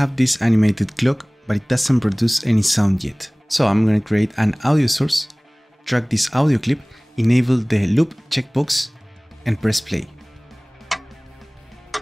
have this animated clock, but it doesn't produce any sound yet. So I'm gonna create an audio source, drag this audio clip, enable the loop checkbox, and press play.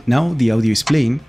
Now the audio is playing,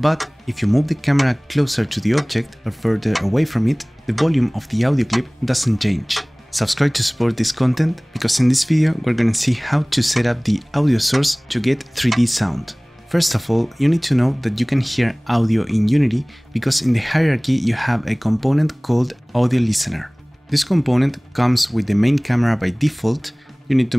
but if you move the camera closer to the object or further away from it, the volume of the audio clip doesn't change. Subscribe to support this content because in this video we're gonna see how to set up the audio source to get 3D sound. First of all, you need to know that you can hear audio in Unity because in the hierarchy you have a component called Audio Listener. This component comes with the main camera by default, you need to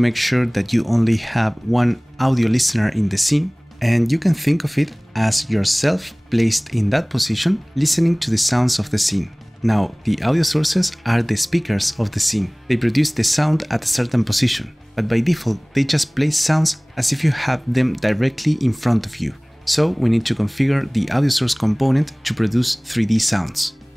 make sure that you only have one audio listener in the scene and you can think of it as yourself placed in that position listening to the sounds of the scene. Now, the audio sources are the speakers of the scene. They produce the sound at a certain position, but by default they just play sounds as if you have them directly in front of you. So we need to configure the audio source component to produce 3D sounds.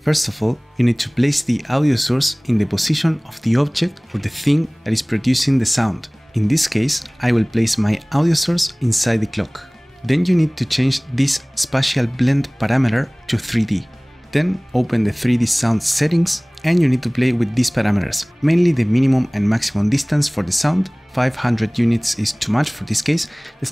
First of all, you need to place the audio source in the position of the object or the thing that is producing the sound. In this case, I will place my audio source inside the clock. Then you need to change this spatial blend parameter to 3D. Then open the 3D sound settings and you need to play with these parameters, mainly the minimum and maximum distance for the sound. 500 units is too much for this case, let's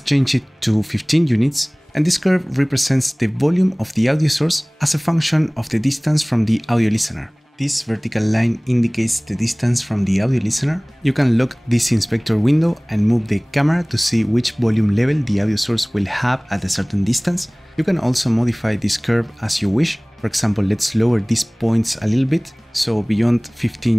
change it to 15 units. And this curve represents the volume of the audio source as a function of the distance from the audio listener. This vertical line indicates the distance from the audio listener. You can lock this inspector window and move the camera to see which volume level the audio source will have at a certain distance. You can also modify this curve as you wish. For example, let's lower these points a little bit, so beyond 15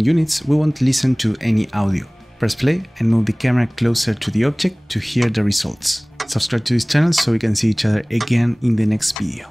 units we won't listen to any audio. Press play and move the camera closer to the object to hear the results. Subscribe to this channel so we can see each other again in the next video.